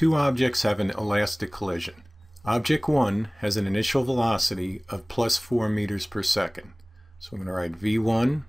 Two objects have an elastic collision. Object 1 has an initial velocity of plus 4 meters per second. So I'm going to write v1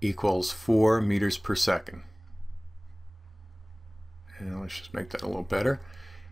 equals 4 meters per second. And let's just make that a little better.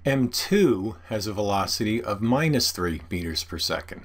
m2 has a velocity of minus 3 meters per second.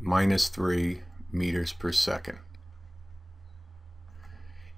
Minus 3 meters per second.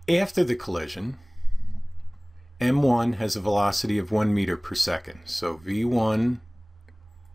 After the collision, m1 has a velocity of 1 meter per second. So v1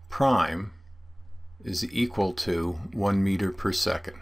prime is equal to 1 meter per second.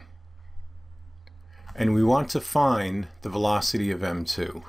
And we want to find the velocity of m2.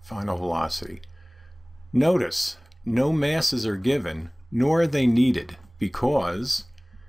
Final velocity. Notice, no masses are given, nor are they needed, because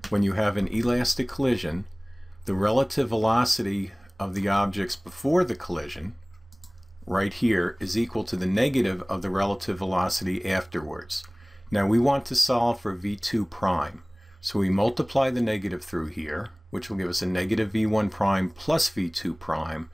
when you have an elastic collision, the relative velocity of the objects before the collision right here is equal to the negative of the relative velocity afterwards. Now we want to solve for v2 prime. So we multiply the negative through here, which will give us a negative v1 prime plus v2 prime.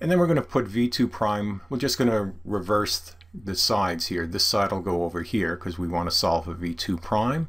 And then we're going to put v2 prime, we're just going to reverse the sides here. This side will go over here because we want to solve for v2 prime.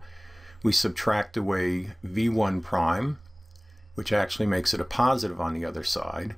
We subtract away v1 prime, which actually makes it a positive on the other side.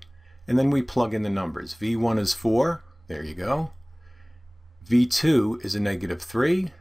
And then we plug in the numbers. V1 is 4. There you go. V2 is a negative 3.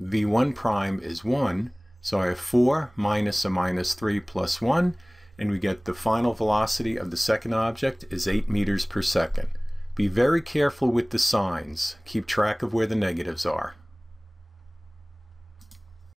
V1 prime is 1. So I have 4 minus a minus 3 plus 1. And we get the final velocity of the second object is 8 meters per second. Be very careful with the signs. Keep track of where the negatives are.